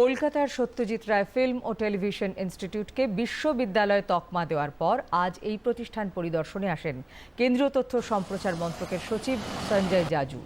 কলকাতার সত্যজিৎ রায় ফিল্ম ও টেলিভিশন ইনস্টিটিউটকে বিশ্ববিদ্যালয় তকমা দেওয়ার পর আজ এই প্রতিষ্ঠান পরিদর্শনে আসেন কেন্দ্রীয় তথ্য সম্প্রচার মন্ত্রকের সচিব সঞ্জয় জাজু।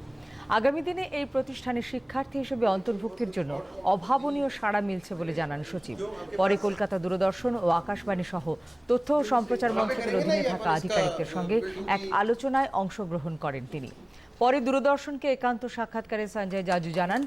আগামী দিনে এই প্রতিষ্ঠানে শিক্ষার্থী হিসেবে অন্তর্ভুক্তির জন্য অভাবনীয় সাড়া মিলছে বলে জানান সচিব। পরে কলকাতা দূরদর্শন ও আকাশবাণী সহ তথ্য ও সম্প্রচার মন্ত্রকের অধীনে থাকা আধিকারিকদের সঙ্গে এক আলোচনায় অংশগ্রহণ করেন তিনি। পরে দূরদর্শনকে একান্ত সাক্ষাৎকারে সঞ্জয় জাজু জানান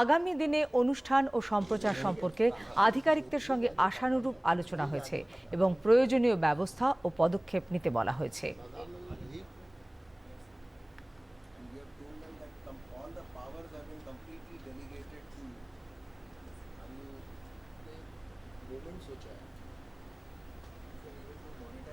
আগামী দিনে অনুষ্ঠান ও সম্প্রচার সম্পর্কে আধিকারিকদের সঙ্গে আশানুরূপ আলোচনা হয়েছে এবং প্রয়োজনীয় ব্যবস্থা ও পদক্ষেপ নিতে বলা হয়েছে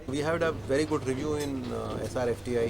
We had a very good review in uh, SRFTI.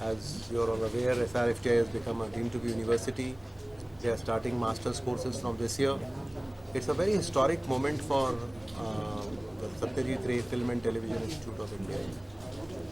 As you are all aware, SRFTI has become a deemed to be university. They are starting master's courses from this year. It's a very historic moment for uh, the Satyajit Ray Film and Television Institute of India.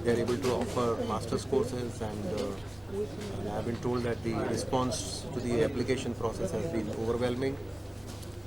They are able to offer master's courses, and, uh, and I have been told that the response to the application process has been overwhelming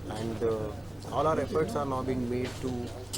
and uh, all our efforts are now being made to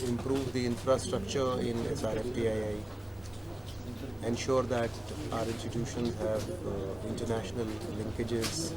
improve the infrastructure in SRFTII, ensure that our institutions have uh, international linkages,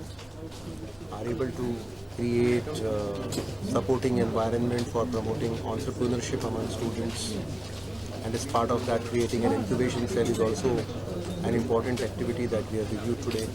are able to create uh, supporting environment for promoting entrepreneurship among students, and as part of that, creating an incubation cell is also an important activity that we have reviewed today.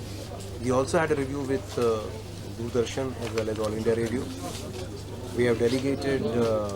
We also had a review with uh, Doordarshan as well as All India Radio. We have delegated uh,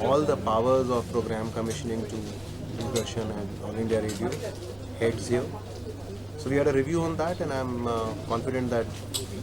all the powers of program commissioning to Doordarshan and All India Radio heads here. So we had a review on that, and I'm uh, confident that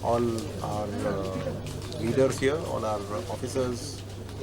all our uh, leaders here, all our officers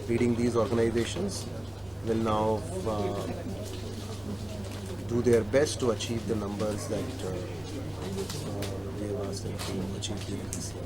leading these organizations, will now uh, do their best to achieve the numbers that uh, uh, we have asked them to achieve during this year.